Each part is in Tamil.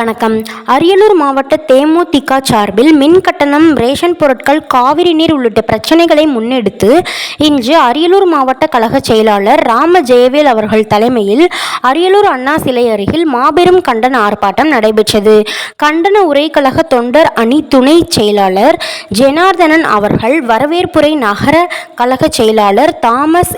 வணக்கம். அரியலூர் மாவட்ட தேமுதிக சார்பில் மின் கட்டணம் ரேஷன் பொருட்கள் காவிரி நீர் உள்ளிட்ட பிரச்சனைகளை முன்னெடுத்து இன்று அரியலூர் மாவட்ட கழக செயலாளர் ராம ஜெயவேல் அவர்கள் தலைமையில் அரியலூர் அண்ணா சிலை அருகில் மாபெரும் கண்டன ஆர்ப்பாட்டம் நடைபெற்றது. கண்டன உரை கழக தொண்டர் அணி துணை செயலாளர் ஜெனார்தனன் அவர்கள் வரவேற்புரை நகர கழக செயலாளர் தாமஸ்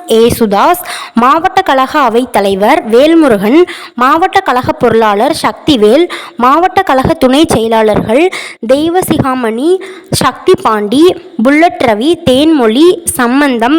ஏசுதாஸ் மாவட்ட கழக அவைத் தலைவர் வேல்முருகன் மாவட்ட கழக பொருளாளர் சக்திவேல் மாவட்ட கழக துணை செயலாளர்கள் தெய்வசிகாமணி சக்தி பாண்டி புல்லட் ரவி தேன்மொழி சம்பந்தம்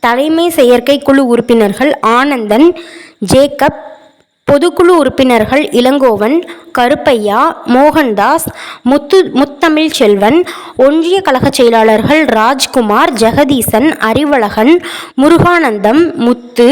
தலைமை செயற்கை குழு உறுப்பினர்கள் ஆனந்தன் ஜேக்கப் பொதுக்குழு உறுப்பினர்கள் இளங்கோவன் கருப்பையா மோகன்தாஸ் முத்து முத்தமிழ் செல்வன் ஒன்றிய கழக செயலாளர்கள் ராஜ்குமார் ஜெகதீசன் அறிவழகன் முருகானந்தம் முத்து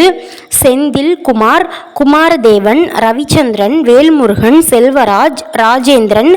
செந்தில் குமார் குமாரதேவன் ரவிச்சந்திரன் வேல்முருகன் செல்வராஜ் ராஜேந்திரன்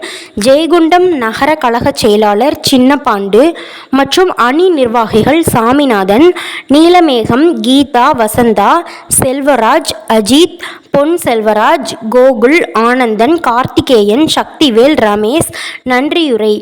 ஜெயகுண்டம் நகர கழக செயலாளர் சின்னபாண்டு மற்றும் அணி நிர்வாகிகள் சாமிநாதன் நீலமேகம் கீதா வசந்தா செல்வராஜ் அஜித் பொன் செல்வராஜ் கோகுல் ஆனந்தன் கார்த்திகேயன் சக்திவேல் ரமேஷ் நன்றியுரை.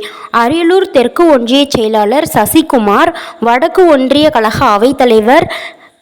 அரியலூர் தெற்கு ஒன்றிய செயலாளர் சசிகுமார் வடக்கு ஒன்றிய கழக அவைத்தலைவர்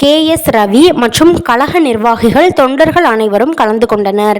கே எஸ் ரவி மற்றும் கழக நிர்வாகிகள் தொண்டர்கள் அனைவரும் கலந்து கொண்டனர்.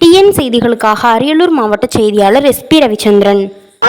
டிஎன் செய்திகளுக்காக அரியலூர் மாவட்ட செய்தியாளர் எஸ்பி ரவிச்சந்திரன்.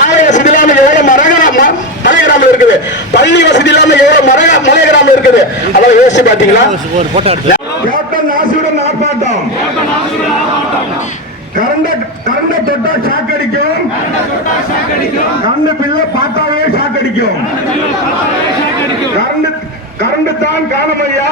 ஆலய வசதி இல்லாம எவ்வளவு மரகிராம மலை கிராமம் இருக்குது. பள்ளி வசதி இல்லாம எவ்வளவு மலை கிராமம் இருக்குது. அதெல்லாம் யோசிச்சு பாத்தீங்களா? ஒரு ஆர்ப்பாட்டம். கரண்ட கரண்ட தொட்டா சாக்கடிக்கும். கண்ணு பிள்ளை பில்ல பார்த்தாவே ஷாக் அடிக்கும் கரண்ட் கரண்ட் தான் காணமையா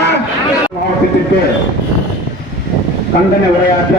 மாவட்டத்திற்கு கண்டன உரையாற்ற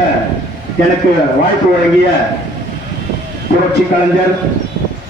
எனக்கு வாய்ப்பு வழங்கிய புரட்சி கலைஞர்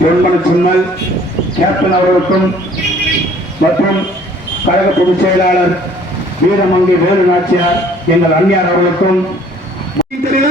பொன்மன சும்மல் கேப்டன் அவர்களுக்கும் மற்றும் கழக பொதுச் செயலாளர் வீரமங்கை வேலு நாச்சியார் எங்கள் அந்நியார் அவர்களுக்கும். தெரியல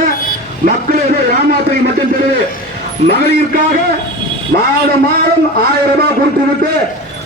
மக்கள் ஏமாற்றை மட்டும் தெரியுது மகளிருக்காக மாதம் மாதம் ஆயிரம் ரூபாய் கொடுத்து விட்டு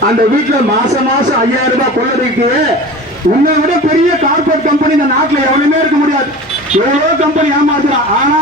அந்த வீட்டுல மாசம் மாசம் ஐயாயிரம் ரூபாய் கொள்ளடிக்கு உங்களை விட பெரிய கார்பரேட் கம்பெனி இந்த நாட்டுல எவனுமே இருக்க முடியாது. எவ்வளவு கம்பெனி ஏமாத்துறான். ஆனா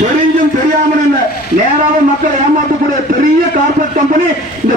தெரிஞ்சும் தெரியாமல் இல்ல. நேராக மக்கள் ஏமாற்றக்கூடிய பெரிய கார்பரேட் கம்பெனி இந்த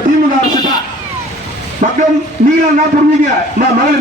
புரிஞ்சுங்க?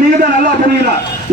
நீங்க தான் நல்லா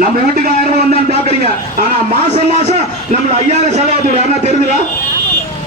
நம்ம வீட்டுக்கு ஆயிரம் ரூபாய் வந்தான்னு பாக்குறீங்க ஆனா மாசம் மாசம் நம்மள ஐயாயிரம் செலவு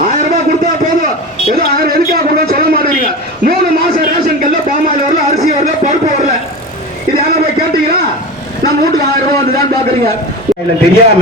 ஆயிரம் ரூபாய் கொடுத்தா போதும். ஏதோ ஆயிரம் எதுக்காக கொடுத்தா சொல்ல மாட்டேங்க. மூணு மாசம் ரேஷன் கல்ல பாமாயில் வரல அரிசி வரல பருப்பு வரல. இது யாரும் போய் கேட்டீங்களா? நம்ம வீட்டுக்கு ஆயிரம் ரூபாய் வந்துதான் பாக்குறீங்க தெரியாம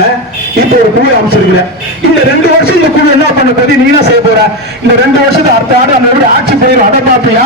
இப்ப ஒரு குழு அமைச்சிருக்கிறேன் இந்த ரெண்டு வருஷம் இந்த குழு என்ன பண்ண நீ என்ன செய்ய போற? இந்த ரெண்டு வருஷத்துக்கு அடுத்த ஆண்டு அந்த ஆட்சி போயிடும் அதை பாப்பியா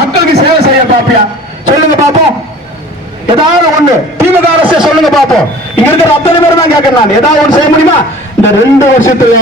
மக்களுக்கு சேவை செய்ய பாப்பியா சொல்லுங்க பாப்போம். ஏதாவது ஒண்ணு திமுக அரசு சொல்லுங்க பார்ப்போம். இங்க இருக்கிற அத்தனை பேர் தான் கேட்கறேன் நான். ஏதாவது ஒண்ணு செய்ய முடியுமா? இந்த ரெண்டு வருஷத்துல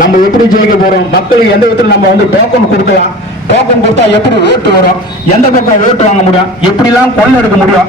நம்ம எப்படி ஜெயிக்க போறோம்? மக்களுக்கு எந்த விதத்துல நம்ம வந்து டோக்கன் கொடுக்கலாம்? டோக்கன் கொடுத்தா எப்படி ஓட்டு வரும்? எந்த பக்கம் ஓட்டு வாங்க முடியும்? எப்படி எல்லாம் கொள்ள எடுக்க முடியும்?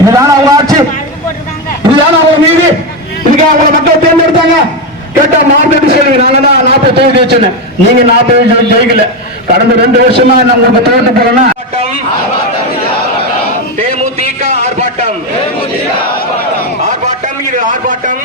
இதுதானே அவங்க ஆட்சி. இதுதானே அவங்க நீதி. இதுக்காக அவங்க மக்கள் தேர்ந்தெடுத்தாங்க. கேட்டா மார்க்கெட் சொல்லுங்க நாங்க தான் நாற்பது தொகுதி வச்சுன்னு நீங்க நாற்பது ஜெயிக்கல. கடந்த ரெண்டு வருஷமா நம்ம உங்களுக்கு தோட்டு போறோம்னா தேமுதிக ஆர்ப்பாட்டம் ஆர்ப்பாட்டம் இது ஆர்ப்பாட்டம்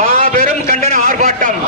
மாபெரும் கண்டன ஆர்ப்பாட்டம்.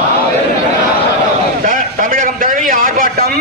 தமிழகம் தழுவிய ஆர்ப்பாட்டம்.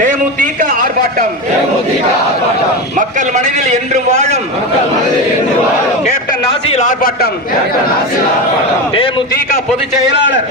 தேமுதிக ஆர்ப்பாட்டம். மக்கள் மனதில் என்று வாழும் கேப்டன் நாசியில் ஆர்ப்பாட்டம். தேமுதிக பொதுச் செயலாளர்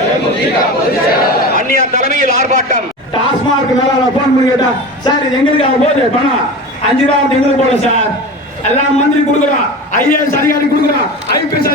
அந்நியா தலைமையில் ஆர்ப்பாட்டம். டாஸ்மாக் மேல போன் பண்ணி கேட்டா சார் இது எங்களுக்கு ஆக போகுது பணம். அஞ்சு ரூபா எங்களுக்கு போல சார். எல்லாம் மந்திரி கொடுக்குறான். ஐஏஎஸ் அதிகாரி கொடுக்குறான். ஐபிஎஸ்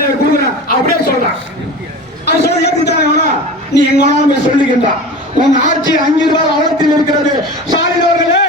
நீ எங்க வேணாலும் போய் உங்க ஆட்சி அஞ்சு ரூபாய் வளத்தில் இருக்கிறது. சாலினவர்களே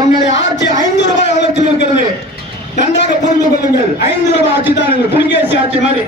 உங்களை ஆட்சி ஐந்து ரூபாய் வளத்தில் இருக்கிறது. நன்றாக புரிந்து கொள்ளுங்கள். ஐந்து ரூபாய் ஆட்சி தான் எங்கள் புலிகேசி ஆட்சி மாதிரி.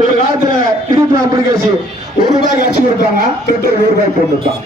ஒரு காலத்துல இருபத்தி புலிகேசி ஒரு ரூபாய்க்கு ஆட்சி கொடுப்பாங்க பெட்ரோல் ஒரு ரூபாய் போட்டுருப்பாங்க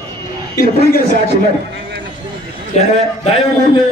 இது புலிகேசி ஆட்சி மாதிரி. எனவே தயவு கூர்ந்து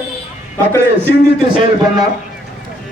மக்களை சிந்தித்து செயல்படணும்.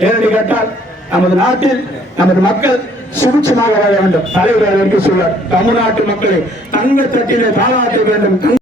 ஏன்னு கேட்டால் நமது நாட்டில் நமது மக்கள் சுபிட்சமாக வாழ வேண்டும். தலைவர் அதற்கு சொல்வார். தமிழ்நாட்டு மக்களை தங்க தட்டிலே தாளாட்ட வேண்டும்.